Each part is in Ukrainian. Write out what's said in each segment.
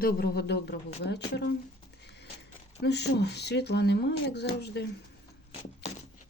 Доброго-доброго вечора. Ну що, світла немає, як завжди.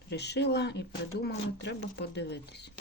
Рішила і придумала, треба подивитись.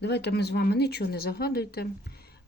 Давайте ми з вами нічого не загадуйте.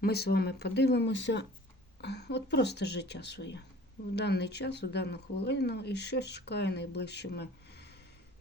Ми з вами подивимося. От просто життя своє. В даний час, у дану хвилину, і що чекає найближчими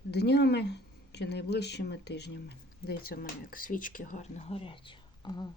днями чи найближчими тижнями. Дивіться, в мене як свічки гарно горять. Ага.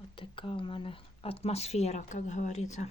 От така у мене атмосфера, як говориться,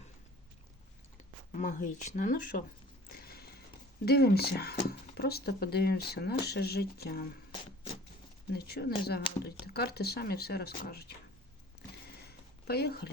магічна. Ну що, дивимося, просто подивимося наше життя. Нічого не загадуйте. Карти самі все розкажуть. Поїхали.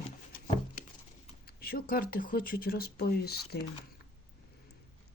Що карти хочуть розповісти?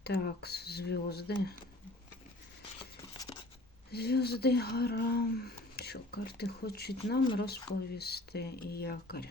Так, зв'язки. Зв'язки гора. Що карти хочуть нам розповісти і якорь.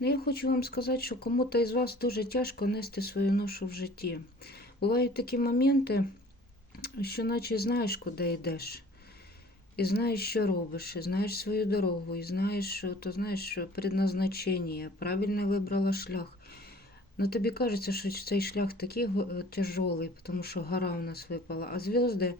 Ну, я хочу вам сказати, що кому-то із вас дуже тяжко нести свою ношу в житті. Бувають такі моменти, що наче знаєш, куди йдеш. І знаєш, що робиш, і знаєш свою дорогу, і знаєш, що то знаєш, предназначення, правильно вибрала шлях. Ну тобі кажеться, що цей шлях такий го- тому що гора у нас випала, а зв'язки.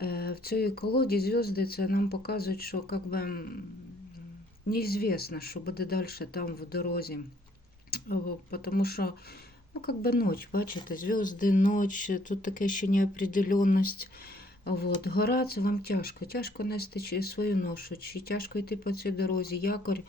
Э, в цій колоді зв'язки це нам показують, що как би неізвісно, що буде далі там в дорозі. Тому що, ну, как би ніч, бачите, зв'язки, ніч, тут таке ще неопределенність. Вот. Гора це вам тяжко. Тяжко нести свою ношу, чи тяжко йти по цій дорозі, якорь.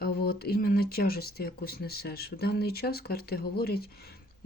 От, іменно тяжесть якусь несеш. В даний час карти говорять,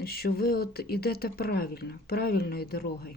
що ви от ідете правильно, правильною дорогою.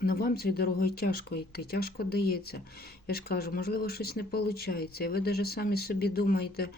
Но вам цією дорогою тяжко йти, тяжко дається. Я ж кажу, можливо, щось не виходить. І ви навіть самі собі думаєте,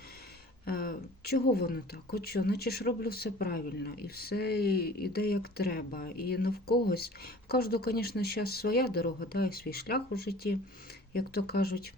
е, чого воно так? От що, наче ж роблю все правильно, і все йде як треба. І не в когось. В кожного, звісно, зараз своя дорога, да, і свій шлях у житті, як то кажуть.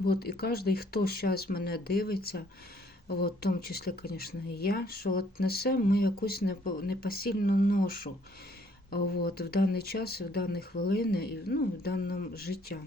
От, і кожен, хто зараз мене дивиться, от, в тому числі, звісно, і я, що от несемо ми якусь непо- непосильну ношу от, в даний час, в дані хвилини ну, в даному життя.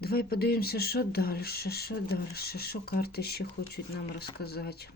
Давай подивимося, що далі, що далі, що карти ще хочуть нам розказати.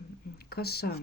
Коса.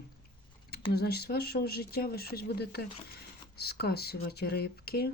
Ну, значить, з вашого життя ви щось будете скасувати рибки.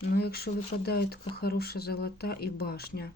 Ну, якщо випадає така хороша золота і башня.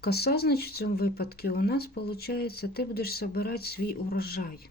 Коса, значить, в цьому випадку у нас виходить, ти будеш збирати свій урожай.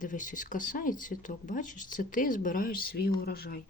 Дивись, ось коса цвіток, бачиш, це ти збираєш свій урожай.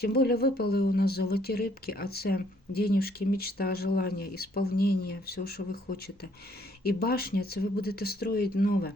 Тим більше випали у нас золоті рибки, а це денежки, мечта, желання, ісполнення, все, що ви хочете. І башня, це ви будете строїти нове.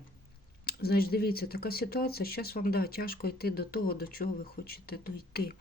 Значить, дивіться, така ситуація, зараз вам да, тяжко йти до того, до чого ви хочете дойти.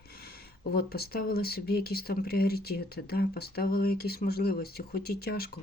От, поставили собі якісь там пріоритети, да, поставили якісь можливості, хоч і тяжко.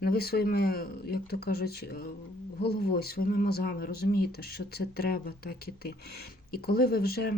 Но ви своїми, як то кажуть, е, головою, своїми мозгами розумієте, що це треба так іти. І коли ви вже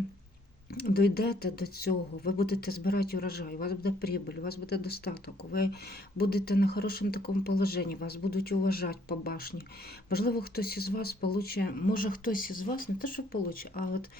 дійдете до цього, ви будете збирати урожай, у вас буде прибыль, у вас буде достаток, ви будете на хорошому такому положенні, вас будуть уважати по башні. Можливо, хтось із вас получить, може хтось із вас, не те, що получить, а от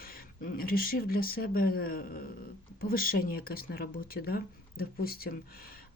рішив для себе е, повищення якесь на роботі, да? допустим.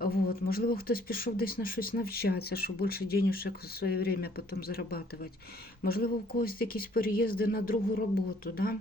Вот. Можливо, хтось пішов десь на щось навчатися, щоб більше денежок в своє время потім зарабатувати. Можливо, у когось якісь переїзди на другу роботу, да?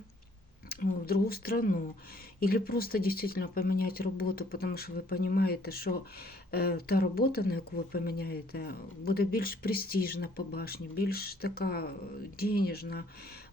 в другу страну. Или просто действительно поменять роботу, тому що ви розумієте, що е, та робота, на яку ви поміняєте, буде більш престижна по башні, більш така е, денежна.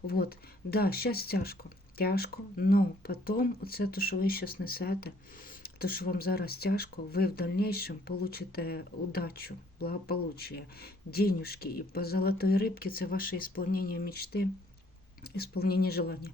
Вот. Да, зараз тяжко, тяжко, но потім оце те, що ви зараз несете, то, що вам зараз тяжко, ви в дальнейшем получите удачу, благополучие, денежки. І по золотої рибки це ваше ісполнення мечти, ісполнення желання.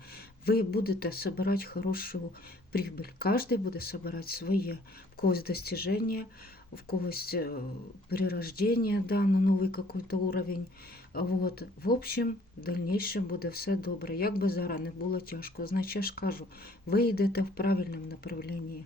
Ви будете собирать хорошу прибыль. Каждый буде собирать своє. В когось достижения, в когось э, перерождение, да, на новий какой-то уровень. Вот. В общем, в дальнейшем буде все добре. Як би зараз не було тяжко, значить, я ж кажу, ви йдете в правильному направленні.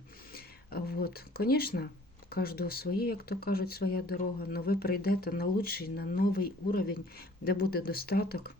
Конечно, в кожного своє, як то кажуть, своя дорога, але ви прийдете на лучший, на новий уровень, де буде достаток,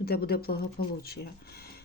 де буде благополуччя.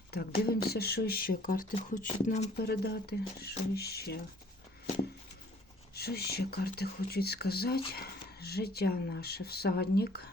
Так, дивимося, що ще карти хочуть нам передати. Що ще? Що ще карти хочуть сказати? Життя наше, всадник.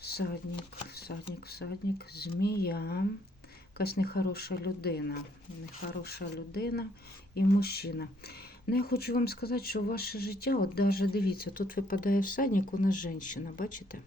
всадник, всадник, всадник, змія. Якась нехороша людина. Нехороша людина і мужчина. Ну, я хочу вам сказати, що ваше життя, от даже дивіться, тут випадає всадник, у нас жінка, бачите?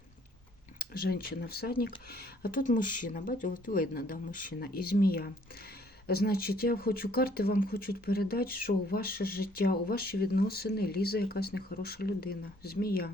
Женщина всадник, а тут мужчина, бачите, от видно, да, мужчина і змія. Значить, я хочу карти вам хочуть передати, що у ваше життя, у ваші відносини лізе якась нехороша людина, змія.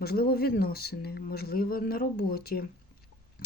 Можливо, відносини, можливо, на роботі,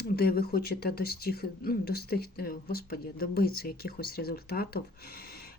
де ви хочете достиг, ну, достиг, господі, добитися якихось результатів.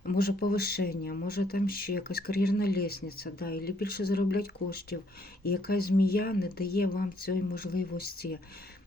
Може повишення, може там ще якась кар'єрна лісниця, да, і більше зароблять коштів. І якась змія не дає вам цієї можливості.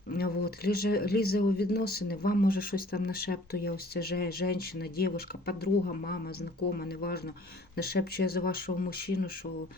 От, ліже, лізе у відносини, вам може щось там нашептує ось ця женщина, дівчинка, подруга, мама, знакома, неважно, нашепчує за вашого мужчину, що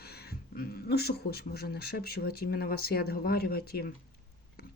ну, що хоч може нашепчувати, іменно вас і відговарювати.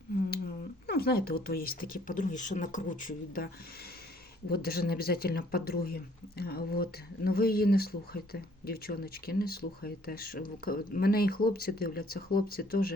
Ну, знаєте, от є такі подруги, що накручують, да. Вот даже не обязательно подруги. А, Вот. Ну ви її не слухайте, дівчоночки, не слухайте. Мене і хлопці дивляться, хлопці теж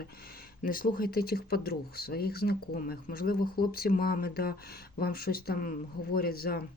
не слухайте тих подруг, своїх знайомих. Можливо, хлопці, мами, да, вам щось там говорять за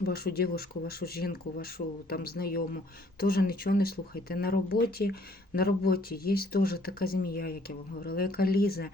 вашу дівушку, вашу жінку, вашу там знайому. Теж нічого не слухайте. На роботі, на роботі є теж така змія, як я вам говорила, яка лізе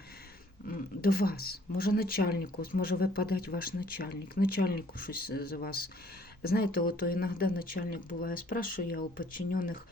до вас. Може начальнику, може випадати ваш начальник. Начальнику щось е, за вас. Знаєте, от іноді начальник буває, спрашує у підчинених,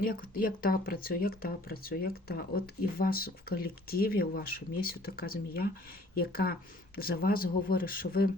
як, як та працює, як та працює, як та. От і у вас в колективі у вашому є така змія, яка за вас говорить, що ви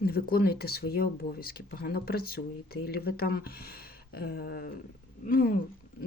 не виконуєте свої обов'язки, погано працюєте, і ви там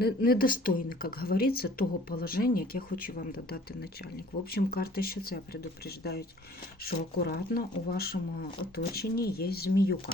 не- недостойні, як говориться, того положення, яке хоче вам додати начальник. В общем, карти ще це предупреждають, що акуратно у вашому оточенні є зміюка,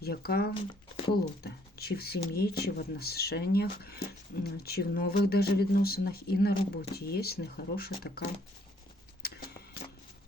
яка колота. Чи в сім'ї, чи в отношениях, чи в нових даже відносинах, і на роботі є нехороша така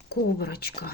кобрачка.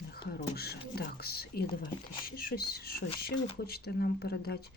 Нехороша. Так, і давайте ще щось. Що ще ви хочете нам передати?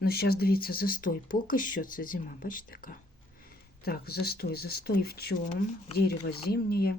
Ну, зараз дивіться, застой. Поки що це зима, бачите яка? Так, застой. Застой в чому? Дерево зимнее.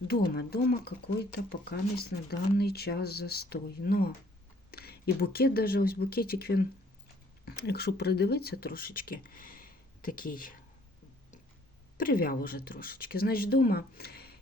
Дома, дома какой-то пока на даний час застой. Но і букет, даже ось букетик, він, якщо придивитися трошечки, такий прив'яв уже трошечки. Значить, дома,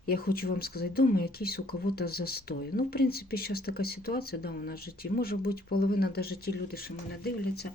Я хочу вам сказати, дома якийсь у кого-то застой. Ну, в принципі, зараз така ситуація да, у нас в житті. Може бути, половина навіть ті люди, що мене дивляться,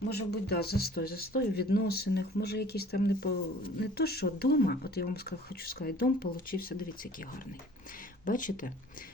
може бути, да, застой, застой у відносинах, може якийсь там не по не то, що вдома, от я вам хочу сказати, дом получився, дивіться, який гарний. Бачите?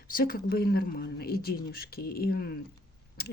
Все як би і нормально, і денежки, і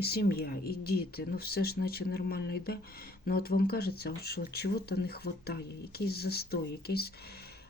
сім'я, і діти, ну все ж наче нормально йде. Ну от вам кажеться, що чого-то не вистачає, якийсь застой, якийсь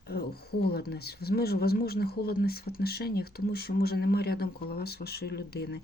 е, холодність. Возможно, холодність в отношениях, тому що може нема рядом коло вас вашої людини.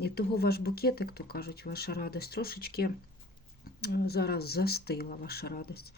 І того ваш букет, як то кажуть, ваша радість трошечки е, зараз застила ваша радість.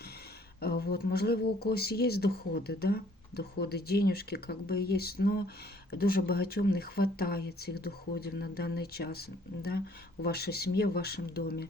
Е, Вот, можливо, у когось є доходи, да? доходи, денежки, как би є, но дуже багатьом не вистачає цих доходів на даний час да? у вашій сім'ї, в вашому домі.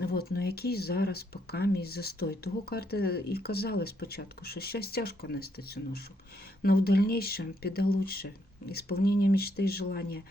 От, ну який зараз поки мій застой. Того карти і казали спочатку, що щас тяжко нести цю ношу. Но в дальнейшем піде лучше. Ісполнення мечти і желання.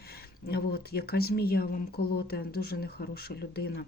От, яка змія вам колоте, дуже нехороша людина.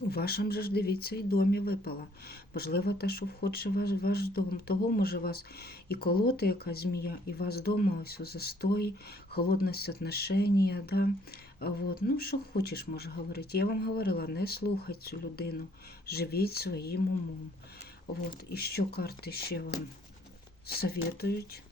У вашому же ж дивіться, і домі випала. Можливо, те, що входить ваш, ваш дом. Того може вас і колоти якась змія, і вас дома ось у застой, отношення, да? А Вот. Ну, що хочеш, може говорити. Я вам говорила, не слухайте цю людину, живіть своїм умом. От. І що карти ще вам советують?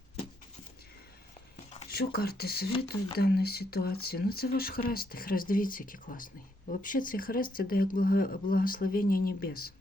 Що карти советують в даній ситуації? Ну, це ваш хрест. Хрест, дивіться, який класний. Взагалі, цей хрест це дає благо- благословення небес.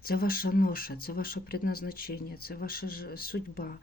Це ваша ноша, це ваше предназначення, це ваша судьба,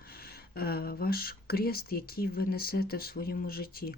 ваш крест, який ви несете в своєму житті.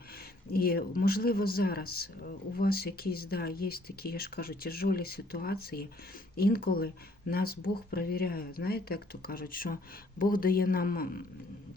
І, можливо, зараз е, у вас якісь, да, є такі, я ж кажу, тяжолі ситуації. Інколи нас Бог перевіряє. Знаєте, як то кажуть, що Бог дає нам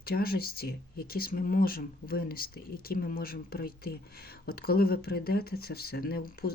тяжесті, які ми можемо винести, які ми можемо пройти. От коли ви пройдете це все,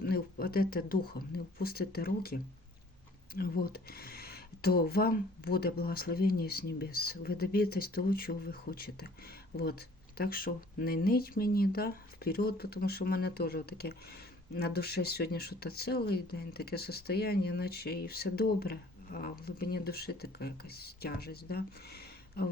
не впадете духом, не впустите руки. От. то вам буде благословення з небес. Ви доб'єтесь того, чого ви хочете. От. Так що не нить мені, да, вперед, тому що в мене теж таке на душе сьогодні щось цілий день, таке состояние, наче і все добре, а в глибині душі така якась тяжесть. Да? А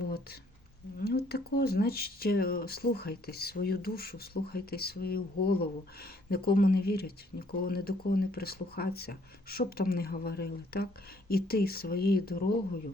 Ну, такого, значить, е, слухайтесь свою душу, слухайтесь свою голову. Нікому не вірять, нікого ні до кого не прислухатися, що б там не говорили, так? Іти своєю дорогою.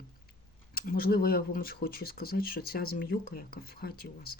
Можливо, я вам хочу сказати, що ця зміюка, яка в хаті у вас,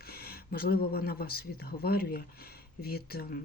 можливо, вона вас відговарює від ем,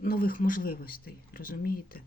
нових можливостей, розумієте?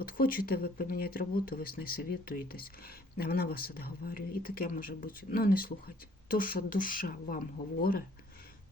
От хочете ви поміняти роботу, ви з нею совєтуєтесь, а вона вас відговарює. І таке може бути. Ну, не слухайте. То, що душа вам говорить,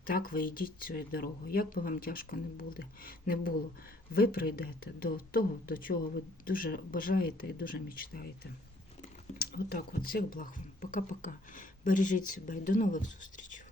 так ви йдіть цією дорогою. Як би вам тяжко не буде, не було, ви прийдете до того, до чого ви дуже бажаєте і дуже мечтаєте. Отак от, всіх благ вам. Пока-пока. Бережіть себе і до нових зустрічей.